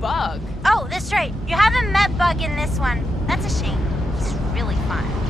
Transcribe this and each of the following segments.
Bug. Oh, that's right. You haven't met Bug in this one. That's a shame. He's really fun.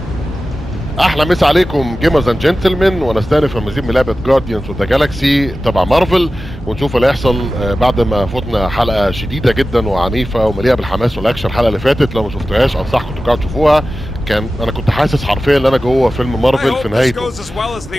أحلى مسا عليكم جيمرز اند جنتلمان ونستأنف المزيد من لعبة جارديانز اوف ذا جالاكسي تبع مارفل ونشوف اللي هيحصل آه، بعد ما فوتنا حلقة شديدة جدا وعنيفة ومليئة بالحماس والأكشن الحلقة اللي فاتت لو ما شفتوهاش أنصحكم ترجعوا تشوفوها. كان أنا كنت حاسس حرفيا إن أنا جوه فيلم مارفل في نهايته.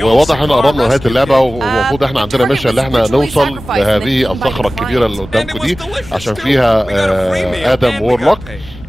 وواضح إن قربنا نهايه اللعبة والمفروض إحنا عندنا ميشن اللي إحنا نوصل لهذه الصخرة الكبيرة اللي قدامكم دي عشان فيها آه، آدم وورلوك.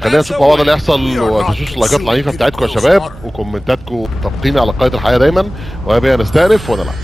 خلينا نشوف مع بعض اللي يحصل وتشوفوا اللايكات العنيفه بتاعتكم يا شباب وكومنتاتكم تبقيني على قائد الحياة دايما وبينا نستأنف ونلعب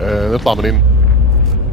آه نطلع منين؟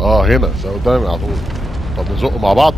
آه هنا قدامي على طول طب نزق مع بعض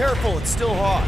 Careful, it's still hot.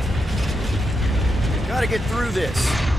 Gotta get through this.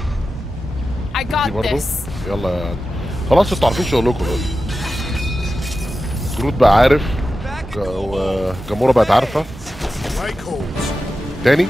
دي برضه يلا. خلاص أنتوا عارفين شغلكم. جرود بقى عارف. وجامورا بقت عارفة. تاني.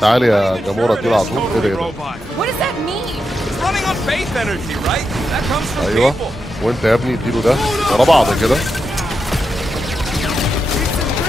تعالي يا جامورا كده على طول. إيه كده إيه أيوه. وانت يا ابني اديله ده. ورا بعض كده.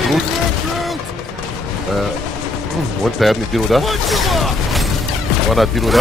جروت. آه. وانت يا ابني اديله ده. What did 뭐라 뒤로다?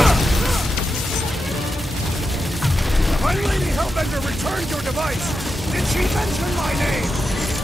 My Lady Hellbender returned your device. Did she mention my name?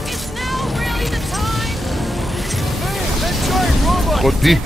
It's now really the time? Man, that giant robot. What the?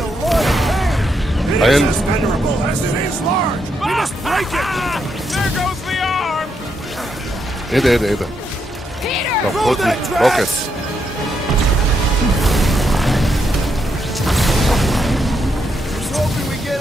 I am as venerable as it is large. We must break it. Ah, there goes the arm. It, it, it. Peter, roll that rocket.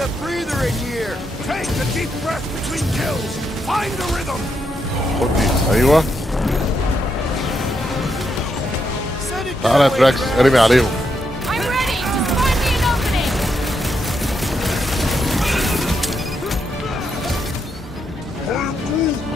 get a breather in here. Take a deep breath between kills. Find the rhythm. خد دي ايوه Send it تعالى يا that way, تراكس Drax. ارمي عليهم I'm ready! Just find me an opening!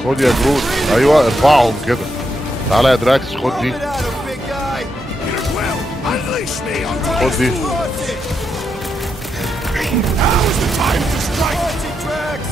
خد يا جرود ايوه ارفعهم كده تعالى يا دراكس خد Rub دي it out Now is the time to strike. Watch it, Drax.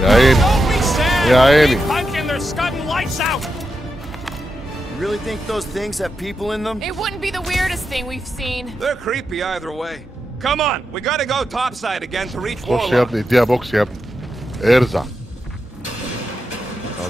يا عيني Don't be sad. يا عيني Pumpkin, they're scudding lights out. You really think those things have people in them? It wouldn't be the weirdest thing we've seen. They're creepy either way. Come on, we gotta go topside again to reach خش يا Warlock. ابني اديها بوكس يا ابني ارزع We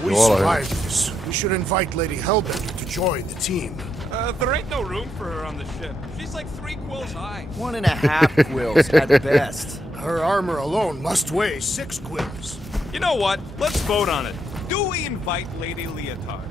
ادي ورا هنا survived this. We should invite Lady Hellbender to join the team. Uh, there ain't no room for her on the ship. She's like three quills high. One and a half quills at best. Her armor alone must weigh six quills. You know what? Let's vote on it. Do we invite Lady Leotard?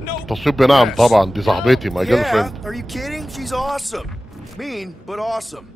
No. تصويب بنعم طبعا دي صاحبتي ماي جيرل Yeah, فريند are you kidding? She's awesome. Mean, but awesome.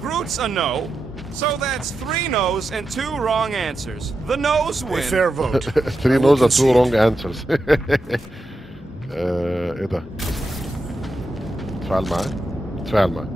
Groot's a no. So that's three no's and two wrong answers. The no's A win. fair vote. 3 نوز اند 2 رونج آه، إيه ده؟ تفاعل معاه؟ تفاعل معاه.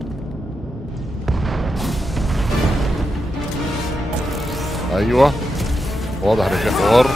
أيوه. واضح إن في حوار.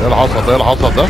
إيه حصل ده؟ إيه اللي حصل ده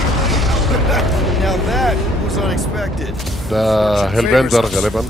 ده هيل هيلبندر غالبا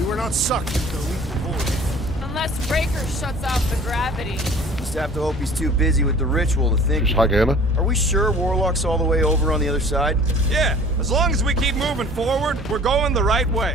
مفيش حاجة هنا. Are we sure Warlock's all the way over on the other side? Yeah, as long as we keep moving forward, we're going the right way.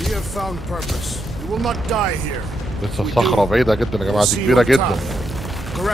We have found purpose. We will not die here. لسه الصخرة بعيدة جدا يا جماعة دي كبيرة جدا.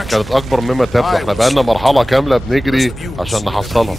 كانت أكبر مما تبدو، إحنا بقالنا مرحلة كاملة بنجري عشان نحصلها.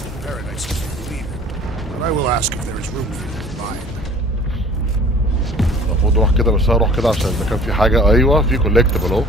المفروض أروح كده بس هروح كده عشان إذا كان في حاجة أيوه في كولكتبل أهو.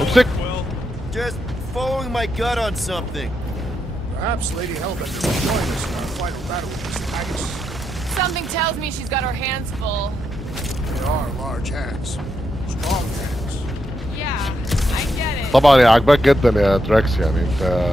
امسك. following my gut on something. Perhaps Lady Hellbender will join us in our final battle against Haggis. Something tells me she's got her hands full. They are large hands. Strong hands. Yeah, I get it. طبعا هي عاجباك جدا يا دراكس يعني انت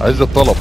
عايز الطلب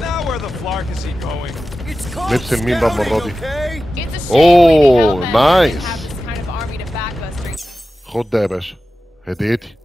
Now where the flark is he going? It's called لبس المين بقى المرة scouting, دي؟ okay? It's a shame Oh, Lady Hellbender nice. didn't have this kind of army to back us during خد ده يا باشا هديتي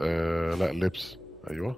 آه لا لبس أيوه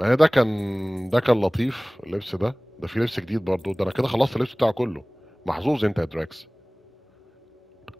يعني ده كان ده كان لطيف اللبس ده ده في لبس جديد برضو ده أنا كده خلصت اللبس بتاعه كله محظوظ أنت يا دراكس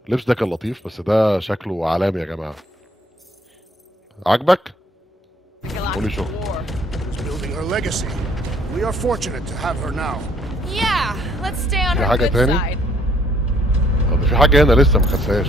اللبس ده كان لطيف بس ده شكله عالمي يا جماعة عجبك قولي شكرا War. Is building her legacy. We are fortunate to have her now. Yeah, let's stay on في her حاجة good تاني؟ side. طب ده في حاجة هنا لسه ما خدتهاش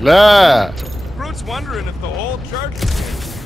Blah. Groot's wondering if the whole church.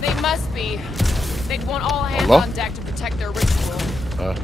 They must be. They'd want all hands Allah. on deck to protect their ritual. Ha.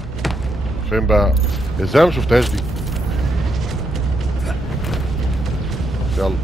فين بقى؟ ازاي ما شفتهاش دي؟ يلا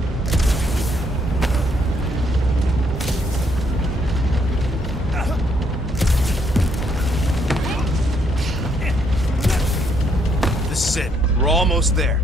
We're almost there.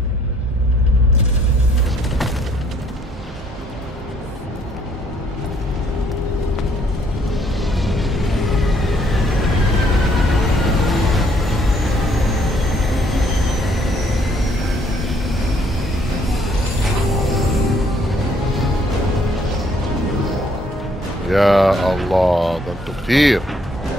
انتوا كتير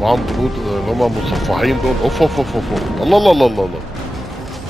معاهم جنود اللي هم مصفحين دول اوف اوف اوف اوف أوف. الله الله الله الله الله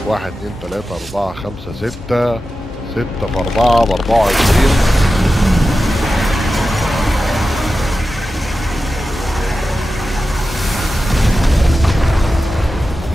واحد اتنين تلاتة أربعة خمسة ستة ستة في أربعة بأربعة وعشرين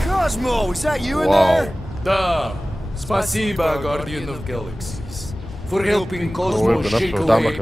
Cosmo, is that you in واو there? Да, спасибо, Guardian of Galaxies, for helping Cosmo shake away.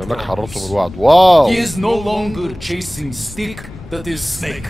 Wow. He is no longer chasing stick that is snake.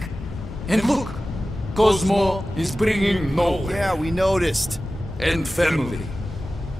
And look, Cosmo is bringing Knowhere. Yeah, we noticed. And family.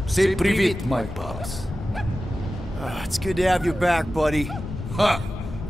Say privet, my pals. Uh, ah, it's good to have you back, buddy. Ha!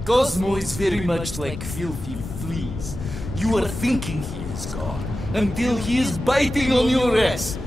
Cosmo is very much like filthy fleas. You are thinking he is gone until he is biting on your ass.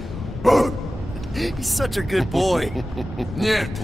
He's such a good boy. Nerd,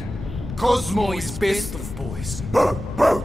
Cosmo is best of boys.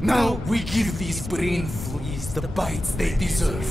now we give these brain fleas the bites they deserve.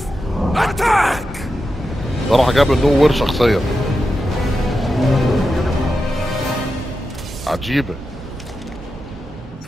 Attack! راح اقابل نور شخصيا عجيبه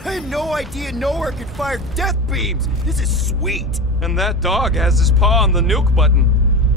I had no idea Knowhere could fire death beams! This is sweet! And that dog has his paw on the nuke button.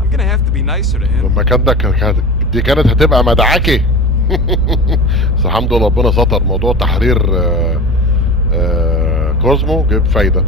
I'm gonna have to be nicer to him. المكان ده كان كاتب دي كانت هتبقى مدعكة بس الحمد لله ربنا ستر موضوع تحرير آه، آه، كوزمو جاب فايدة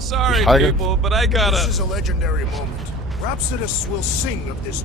Sorry, people, but I This gotta. is a legendary moment. Rhapsodists will sing of this.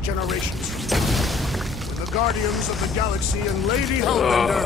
With the guardians of the galaxy and Lady Hellbender.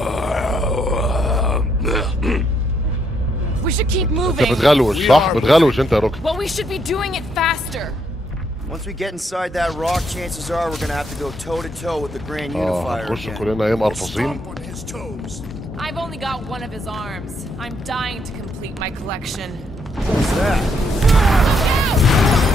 We should keep انت moving. بتغلوش صح؟ بتغلوش انت يا روكي Well, we should be doing it faster. Once we get inside that rock, chances are we're gonna have to go toe to toe with the Grand Unifier. Ah, I've only got one of his arms. I'm dying to complete my collection. What's that?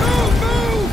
Move, move!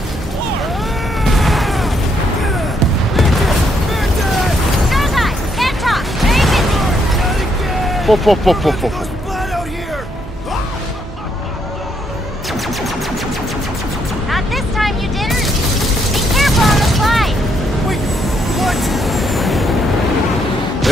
Fo, fo, fo, fo, fo.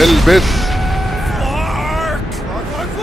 البس!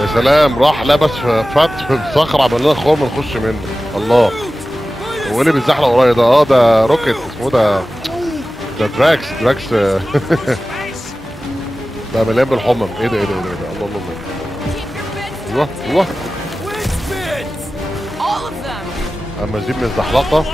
يا سلام راح لبس فتح في الصخرة عمل لنا خرم نخش منه. الله. هو اللي بيتزحلق ورايا ده. آه ده روكيت. اسمه ده ده دراكس دراكس. ده مليان بالحمم. إيه ده إيه ده إيه ده إيه؟ الله الله الله. أيوه أيوه. أما ازيد من الزحلقة.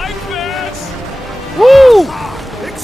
Like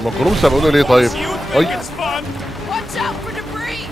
this! Accelerating! ما كلهم سابقوني ليه طيب You اي think it's fun? Watch out for debris.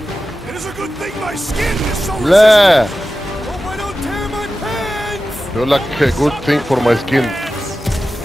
It is a good thing my skin is so لا Hope I don't tear my pants. بيقول لك جود ثينج فور ماي سكين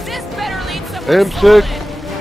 This better lead somewhere امسك solid.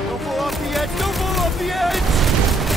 Don't fall off the edge. Don't fall off the edge.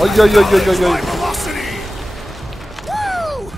اي اي اي اي اي My اي velocity! Woo!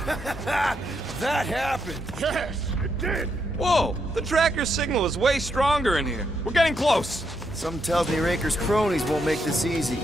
that happened. Yes, it did! Whoa! The tracker signal is way stronger in here. We're getting close. Something tells me Raker's cronies won't make this easy.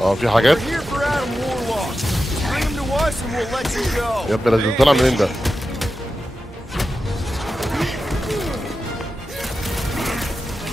اه في حاجات We're here for Adam Warlock. Just bring him to us and we'll let you go. يا ابني لازم طلع منين ده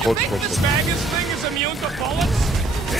خد Think خد this خد Magus thing is immune to bullets?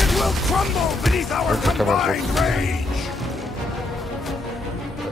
It will crumble beneath our Come on, combined rage!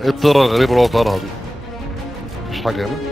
ايه الطيره الغريبه اللي هو طارها دي مفيش حاجه هنا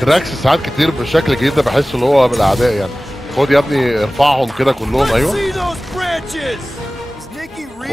تراكس ساعات كتير بشكل جديد ده بحس اللي هو من الاعداء يعني. خد يا ابني ارفعهم كده كلهم أيوه.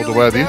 خدوا بقى دي?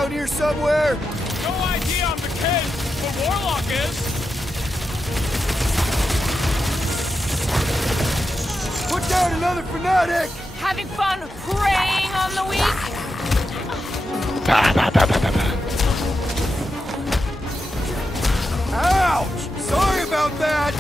Ouch! Sorry about that!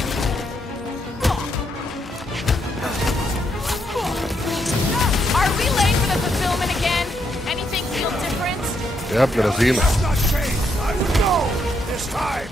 this time.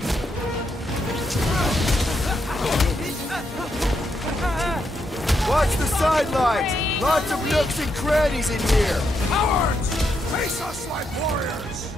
Watch the sidelines! Lots of nooks and crannies in here! Cowards! Face us like warriors!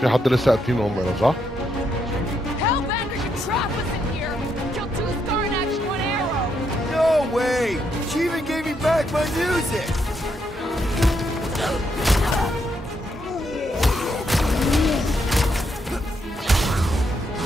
في حد لسه قاتلينهم هنا صح؟ Hellbender can trap us in here! Kill two Skarnax with one arrow! No way! She even gave me back my music!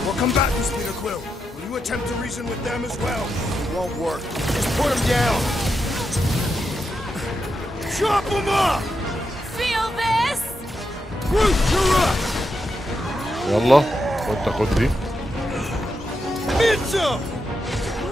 We're combatants, Peter Quill. Will you attempt to reason with them as well? It won't work. Just put him down! Chop him up! Feel this? Groot, you're up! يلا وانت خد دي Mince him!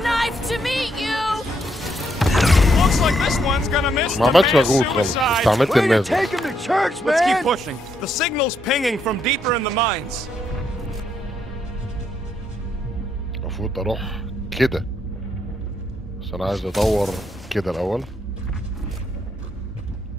Knife to meet you! Looks like this one's gonna miss ما the عملتش mass مجهود خالص suicide. استعملت Way to الناس take him to church, Let's keep man! pushing. The signal's pinging from deeper in the mines. المفروض اروح كده بس انا عايز ادور كده الاول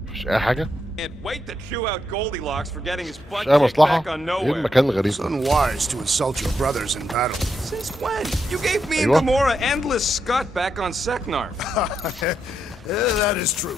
مفيش اي حاجه Can't wait to chew out Goldilocks for getting his butt مفيش اي kicked مصلحه back on ايه nowhere. المكان الغريب It's ده unwise to insult your brothers in battle. Since when? You gave me and أيوة. Gamora endless scut back on Seknar. Eh, that is true.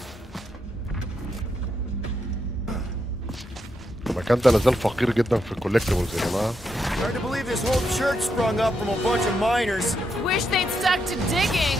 المكان ده لازال فقير جدا في الكولكتيبلز يا جماعه Hard to believe this whole church sprung up from a bunch of miners. Wish they'd stuck to digging!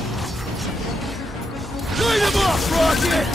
Light him up, Rocket!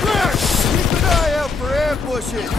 Crash! Keep an eye out for ambushes!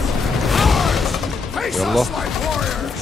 Face Yalla. us like warriors!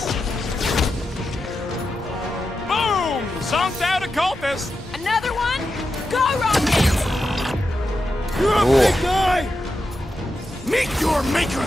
Boom! Zonked out a cultist. Another one? Go, Rocket! You're a Ooh. big guy! Meet your maker!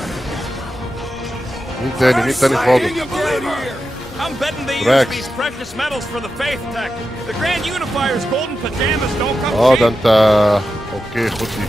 Meet Danny, meet Danny I'm betting they Rex. use these precious metals for the Faith Tech. The Grand Unifier's golden pajamas don't come Oh, dan uh, okay, goedie.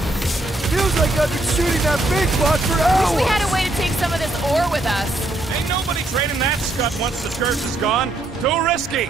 Feels like I've been shooting that big bot for hours. Wish we had a way to take some of this ore with us. Ain't nobody trading that scut once the curse is gone. Too risky.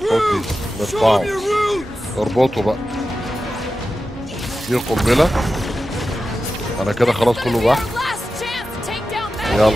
خد نرفعه أربطه بقى. دي قنبلة. أنا كده خلاص كله بحر يلا.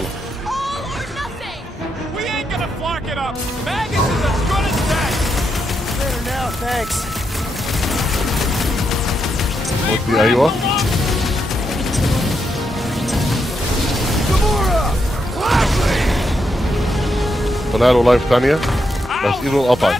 ودي أيوه طلع له لايف ثانية That's evil Opa.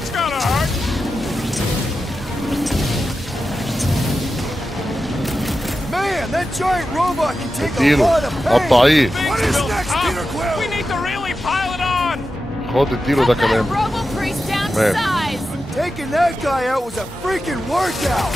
Man, that giant robot can take a tiro. lot of pain. What is next, Peter Quill? We need to really pile it on. Roda tiro da caramba. Robo priest down Man. size. Taking that guy out was a freaking workout.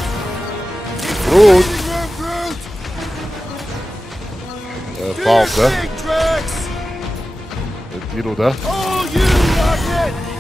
Brute. Uh, falta. Tiro da. Oh, you rocket!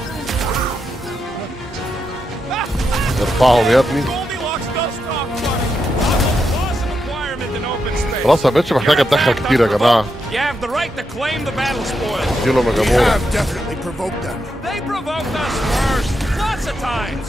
awesome acquirement in open space. خلاص ما بقتش محتاج اتدخل كتير يا جماعه You have the right to claim the battle spoils. اديله We مجامورة have definitely provoked them. They provoked us first, lots of times.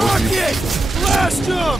Rocket! Blast him!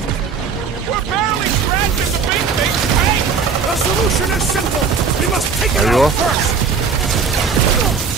We're barely scratching the big thing's tank. The solution is simple. We must take it أيوة. out first.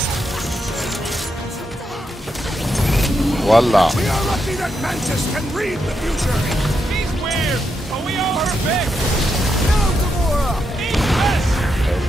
ولع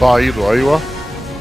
ضاع ايده أيوه.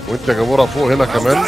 وأنت يا فوق هنا كمان.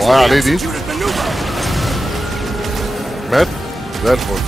وقع عليه دي. مات. زي الفل.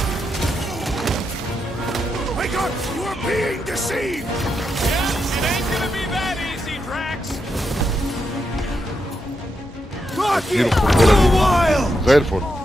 زي الفل.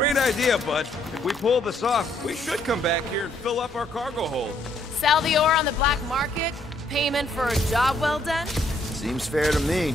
Great idea, bud. If we pull this off, we should come back here and fill up our cargo hold. Sell the ore on the black market? Payment for a job well done? Seems fair to me.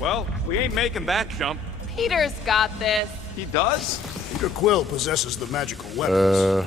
Well, we ain't making that jump. Peter's got this. He does? Peter Quill possesses the magical uh, weapons. Uh,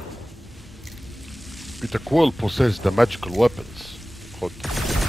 Peter Quill possesses the magical weapons.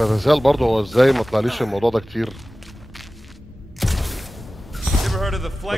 هتسأل برضه هو إزاي ما طلعليش الموضوع ده كتير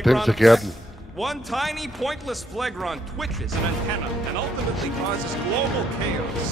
تمسك يا? ابني. One tiny, pointless Phlegron twitches an antenna and ultimately causes global chaos.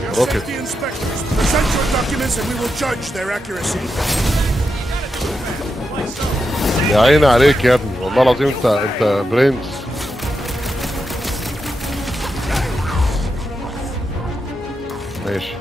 Your Rocket. safety inspectors, present your documents and we will judge their accuracy. يا عيني عليك يا ابني والله العظيم انت انت برنس ماشي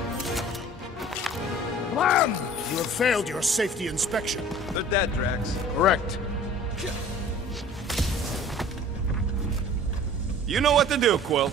failed your safety inspection. They're dead, Drax. Correct. You know what to do, Quill.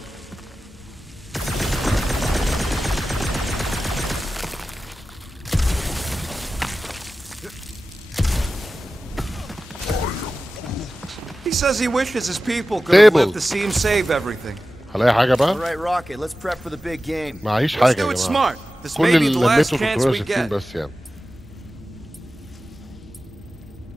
He says he wishes his people could have Table. lived to see him save everything. هلاقي حاجة All بقى right, Rocket, let's prep for the big game. معيش Let's حاجة do يا it جماعة smart. This كل may be اللي the last لميته chance we 360 get. بس يعني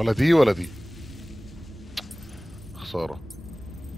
ولا دي ولا دي. خسارة.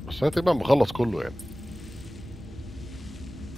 بس أنا تقريبا مخلص كله يعني.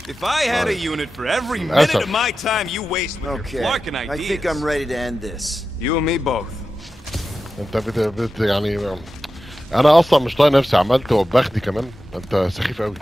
If I had a Right. unit for every minute of my time you waste with Okay, your flarking I ideas, think I'm ready to end this. you and me both. أنت بت... بت... يعني أنا أصلا مش طايق نفسي. عمال توبخني كمان. أنت سخيف قوي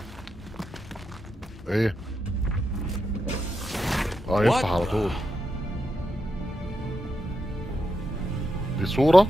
إيه؟ آه يفتح على طول. دي صورة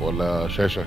ولا شاشة؟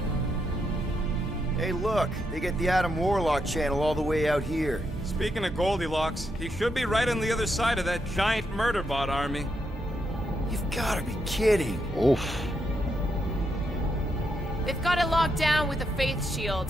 Hey, look, they get the Adam Warlock channel all the way out here. Speaking of Goldilocks, he should be right on the other side of that giant murderbot army. You've got to be kidding. Oof. They've got it locked down with a faith shield.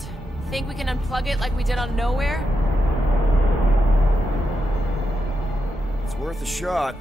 Think we can unplug it like we did on Knowhere? It's worth a shot.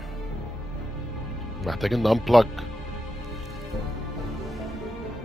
محتاجين unplug?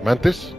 Mantis?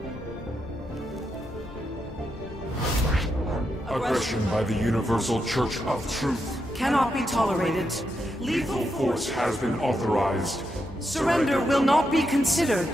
Aggression by the Universal Church of Truth. Cannot be tolerated. Lethal force has been authorized. Surrender will not be considered.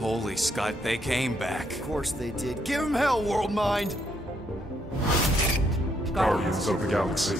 Holy Scott, they came back. Of course they did. Give them hell, Worldmind! Guardians of the Galaxy.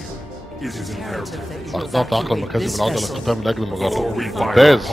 It is imperative. أخطأت عقلا مركزي من عضلة الختام لأجل المجرد. ممتاز.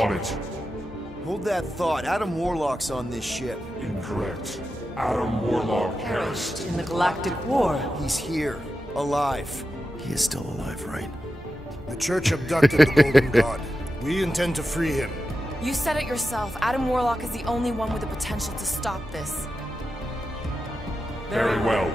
Hold that thought. Adam Warlock's on this ship. Incorrect. Adam Warlock Perished perished. in the Galactic War. He's here, alive. He is still alive, right? The Church abducted the Golden God. We intend to free him. You said it yourself. Adam Warlock is the only one with the potential to stop this. Very well.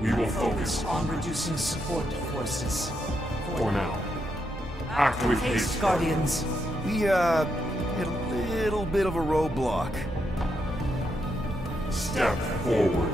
We will focus On reducing support forces. for now. Act with Haste, haste. Guardians. We, uh, hit a little bit of a roadblock. Step forward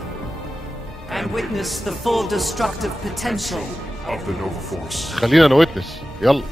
And witness the full destructive potential. of the Nova Force. خلينا نوتنس يلا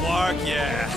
Flark, yeah.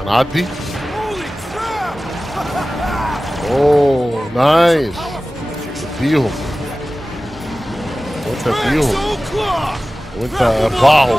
هنعدي Oh, nice. Espirro. Quanto espirro. Muita barro.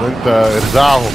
Muita ergarro.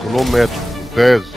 Cronômetro, tese.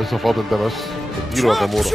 Essa falta ainda mais. Tiro a Gamora.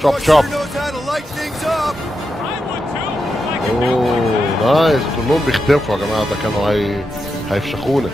Chop, chop. Oh. نايس كلهم بيختفوا يا جماعة ده كانوا هي... هيفشخونا.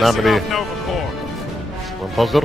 نعمل إيه؟ منتظر.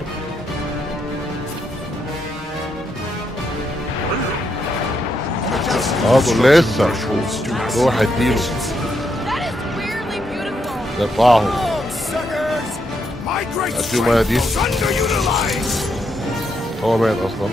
آه دول لسه. روح اديله. دي was underutilized! هو مات أصلا.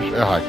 مفيش أي حاجة.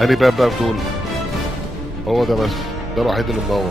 اني باب بقى دول. هو ده بس. ده الوحيد اللي منور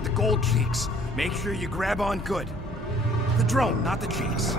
the gold cheeks. Make sure you grab on good. The drone, not the cheeks.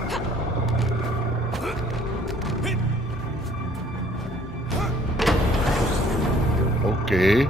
Okay.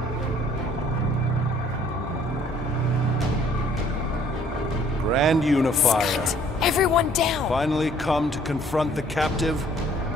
Grand Unifier. Scott, everyone down! Finally come to confront the captive,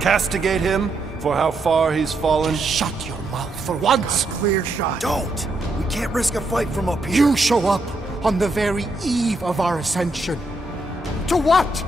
castigate him for how far he's fallen. Shut your mouth for once! Clear shot. Don't! Can't risk a fight from up here. You show up on the very eve of our ascension. To what?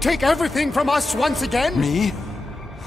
Take everything from us once again? Me?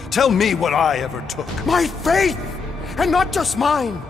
Tell me what I ever took. My faith! And not just mine!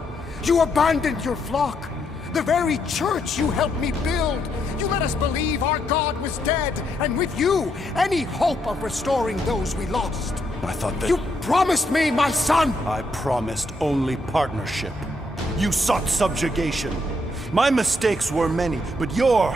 You abandoned your flock. The very church you helped me build. You let us believe our God was dead, and with you, any hope of restoring those we lost. I thought that You promised me my son! I promised only partnership. You sought subjugation. My mistakes were many, but your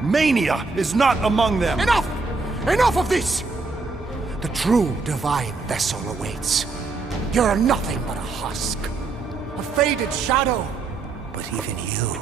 mania is not among them. Enough! Enough of this! The true divine vessel awaits. You're nothing but a husk. A faded shadow. But even you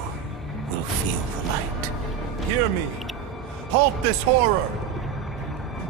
will feel the light. Hear me. Halt this horror!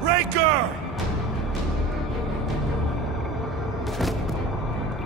Raker!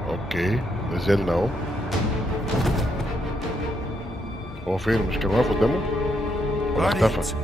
Okay, Zel now. هو فين مش كان واقف قدامه ولا Guardians, اختفى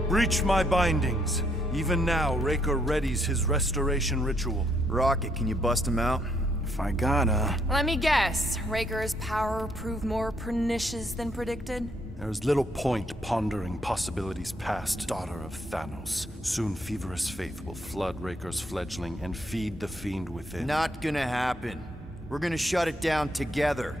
breach my bindings. Even now, Raker readies his restoration ritual. Rocket, can you bust him out? If I gotta. Let me guess. Rager's power proved more pernicious than predicted? There is little point pondering possibilities past, daughter of Thanos. Soon feverous faith will flood Raker's fledgling and feed the fiend within. Not gonna happen. We're gonna shut it down together.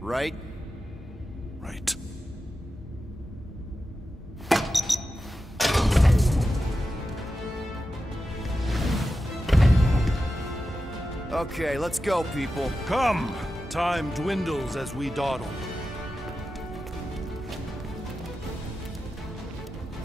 Right? Right. Okay, let's go, people. Come! Time dwindles as we dawdle.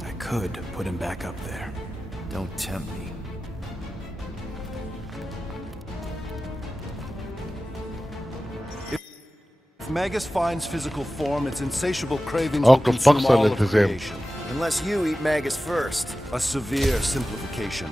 I could put him back up there. Don't tempt me. Magus finds physical form, its insatiable cravings will اوقف consume طقس all of الالتزام creation. Unless you eat Magus first. A severe simplification.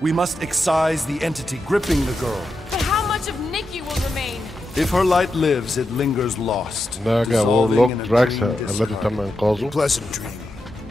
We must excise the entity gripping the girl. But how much of Nikki will remain? If her light lives, it lingers lost. ناجا dissolving وورلوك in a دراكس dream الذي discarded. تم انقاذه Pleasant dream.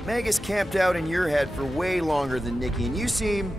Magus camped out in your head for way longer than Nikki, and you seem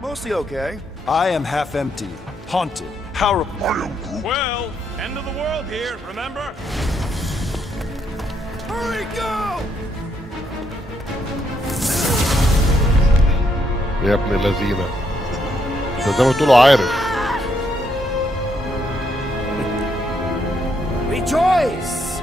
mostly okay. I am half empty, haunted, powerful. Well, end of the world here, remember? Hurry, go! يا ابن اللذينه ده زي ما تقولوا عارف Rejoice!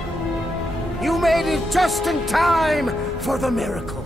You made it just in time for the miracle.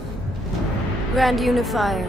Grand Unifier,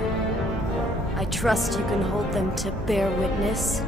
I trust you can hold them to bear witness.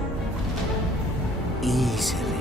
Easily.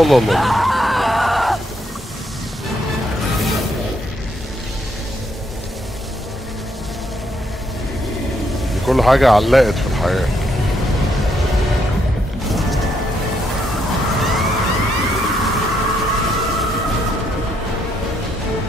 الله الله الله دي كل حاجة علقت في الحياة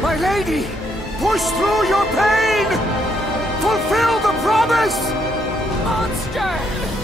My lady, push through your pain! Fulfill the promise! Monster!